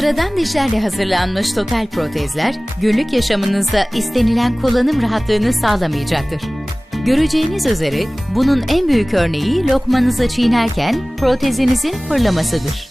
Sıradan dişlerle hazırlanmış total protezler, günlük yaşamınızda istenilen kullanım rahatlığını sağlamayacaktır. Göreceğiniz üzere bunun en büyük örneği lokmanızı çiğnerken protezinizin fırlamasıdır.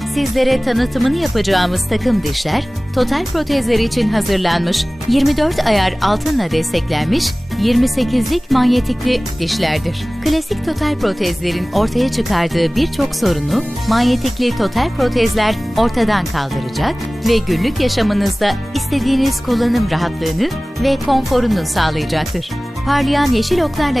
Sizlere tanıtımını yapacağımız takım dişler, total protezler için hazırlanmış, 24 ayar altınla desteklenmiş, 28'lik manyetikli dişlerdir. Klasik total protezlerin ortaya çıkardığı birçok sorunu, manyetikli total protezler ortadan kaldıracak ve günlük yaşamınızda istediğiniz kullanım rahatlığını ve konforunu sağlayacaktır. Parlayan yeşil oklarla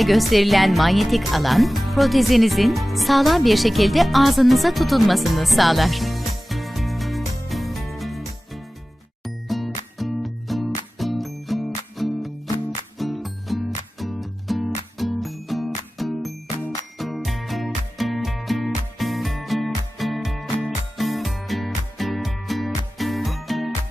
gösterilen manyetik alan, protezinizin sağlam bir şekilde ağzınıza tutunmasını sağlar.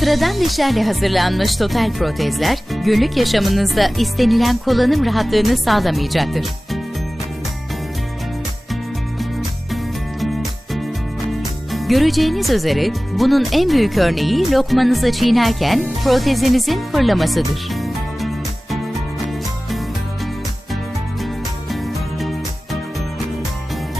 Sıradan dişlerle hazırlanmış total protezler, günlük yaşamınızda istenilen kullanım rahatlığını sağlamayacaktır. Göreceğiniz üzere bunun en büyük örneği lokmanızı çiğnerken protezinizin fırlamasıdır.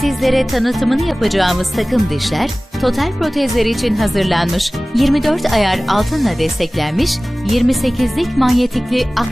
Sizlere tanıtımını yapacağımız takım dişler, total protezler için hazırlanmış, 24 ayar altınla desteklenmiş, 28'lik manyetikli akrilik